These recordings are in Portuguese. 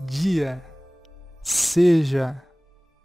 dia. Seja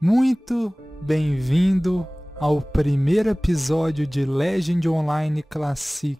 muito bem-vindo ao primeiro episódio de Legend Online Classic.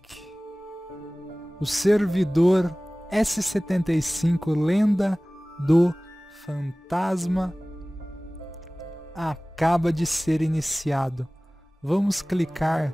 O servidor S75 Lenda do Fantasma acaba de ser iniciado. Vamos clicar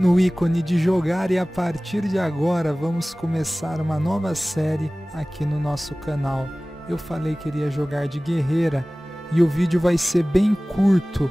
no ícone de jogar e a partir de agora vamos começar uma nova série aqui no nosso canal. Eu falei que iria jogar de guerreira e o vídeo vai ser bem curto.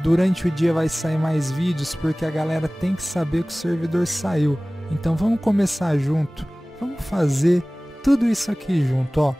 Durante o dia vai sair mais vídeos porque a galera tem que saber que o servidor saiu. Então vamos começar junto. Vamos fazer tudo isso aqui junto, ó.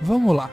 Vamos lá.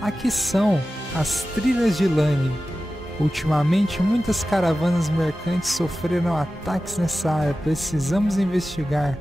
Aqui são as trilhas de Lane Ultimamente, muitas caravanas mercantes sofreram ataques nessa área. Precisamos investigar.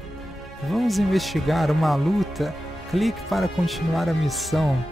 Vamos investigar uma luta. Clique para continuar a missão.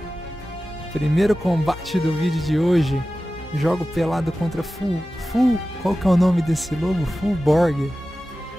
Primeiro combate do vídeo de hoje. Jogo pelado contra Full. Full. Qual que é o nome desse lobo? Full Borg.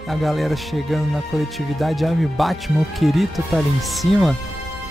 A galera chegando na coletividade. I'm Batman, o Kirito tá ali em cima.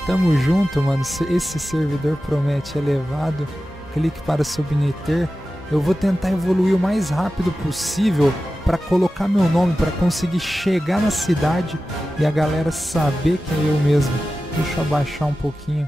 Tamo junto, mano. Esse servidor promete elevado. Clique para submeter. Eu vou tentar evoluir o mais rápido possível para colocar meu nome, para conseguir chegar na cidade e a galera saber que é eu mesmo. Deixa eu abaixar um pouquinho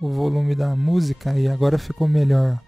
o volume da música e agora ficou melhor.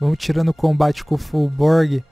Vamos tirando o combate com o Fullborg.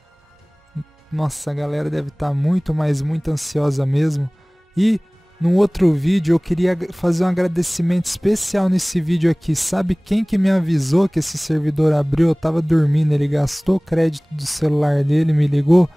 Nossa, a galera deve estar tá muito, mas muito ansiosa mesmo. E num outro vídeo eu queria fazer um agradecimento especial nesse vídeo aqui. Sabe quem que me avisou que esse servidor abriu? Eu tava dormindo, ele gastou crédito do celular dele, me ligou.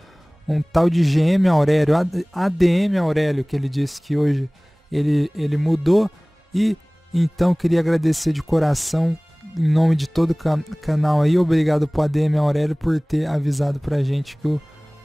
Um tal de GM Aurélio, ADM Aurélio, que ele disse que hoje ele, ele mudou. E então queria agradecer de coração, em nome de todo o can canal aí. Obrigado pro ADM Aurélio por ter avisado pra gente que o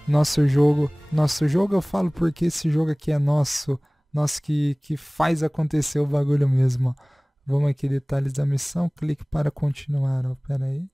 nosso jogo... Nosso jogo eu falo porque esse jogo aqui é nosso nossa, que, que faz acontecer o bagulho mesmo. Ó. Vamos aqui, detalhes da missão, clique para continuar, ó. Pera aí.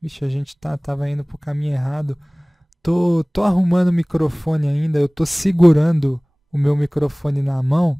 Vixe, a gente tá, tava indo pro caminho errado. Tô, tô arrumando o microfone ainda, eu tô segurando o meu microfone na mão,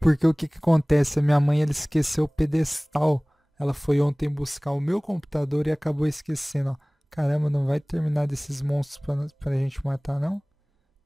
porque o que que acontece? A minha mãe, ela esqueceu o pedestal. Ela foi ontem buscar o meu computador e acabou esquecendo, ó. Caramba, não vai terminar desses monstros pra, pra gente matar, não?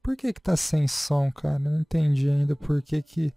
Por que que tá sem som, cara? Não entendi ainda por que que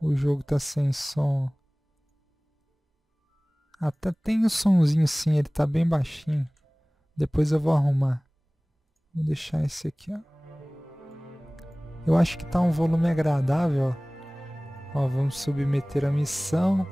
o jogo tá sem som. Até tem o um somzinho sim, ele tá bem baixinho. Depois eu vou arrumar. Vou deixar esse aqui, ó. Eu acho que tá um volume agradável, ó. Ó, vamos submeter a missão.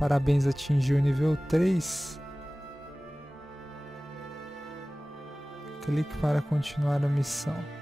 Parabéns, atingiu o nível 3. Clique para continuar a missão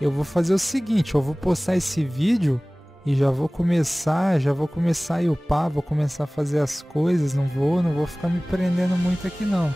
eu vou fazer o seguinte, eu vou postar esse vídeo e já vou começar, já vou começar a upar, vou começar a fazer as coisas, não vou, não vou ficar me prendendo muito aqui não.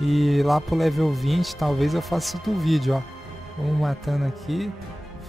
E lá pro level 20, talvez eu faça outro vídeo, ó. Vamos matando aqui.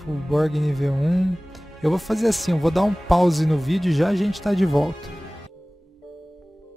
Fullborg nível 1. Eu vou fazer assim, eu vou dar um pause no vídeo e já a gente tá de volta.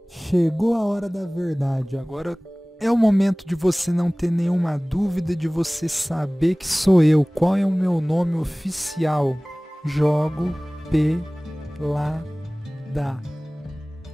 Chegou a hora da verdade. Agora é o momento de você não ter nenhuma dúvida, de você saber que sou eu. Qual é o meu nome oficial? Jogo Pelada.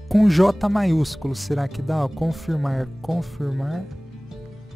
Com J maiúsculo, será que dá? confirmar, confirmar.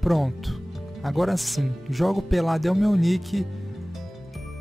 Pronto. Agora sim, Jogo Pelado é o meu nick.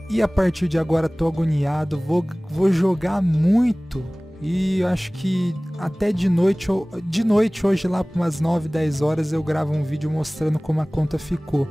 E a partir de agora tô agoniado, vou, vou jogar muito e acho que até de noite, de noite hoje lá para umas 9, 10 horas eu gravo um vídeo mostrando como a conta ficou.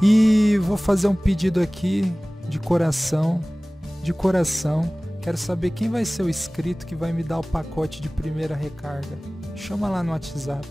E vou fazer um pedido aqui de coração, de coração. Quero saber quem vai ser o inscrito que vai me dar o pacote de primeira recarga. Chama lá no WhatsApp,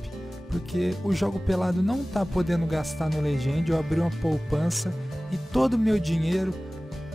porque o jogo pelado não tá podendo gastar no Legend. Eu abri uma poupança e todo o meu dinheiro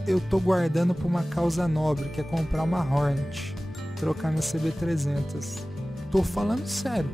eu tô guardando para uma causa nobre, que é comprar uma Hornet trocar minha CB300. Tô falando sério.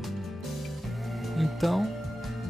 Então,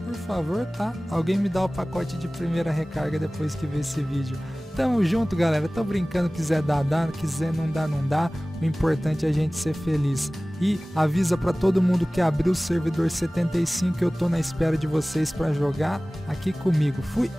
por favor, tá? Alguém me dá o pacote de primeira recarga depois que ver esse vídeo. Tamo junto, galera. Tô brincando, quiser dar, dá, quiser não dar, não dá. O importante é a gente ser feliz. E avisa para todo mundo que abriu o servidor 75 que eu tô na espera de vocês para jogar aqui comigo. Fui!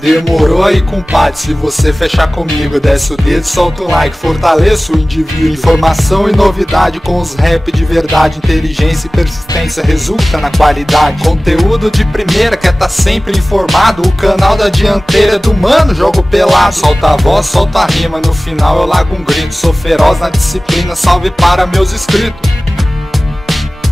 Demorou aí, compadre, se você fechar comigo Desce o dedo, solta um like, fortaleça o indivíduo. Informação e novidade com os rap de verdade. Inteligência e persistência resulta na qualidade. Conteúdo de primeira, quer tá sempre informado. O canal da dianteira do mano, jogo pelado. Solta a voz, solta a rima, no final eu lago um grito. Sou feroz na disciplina, salve para meus inscritos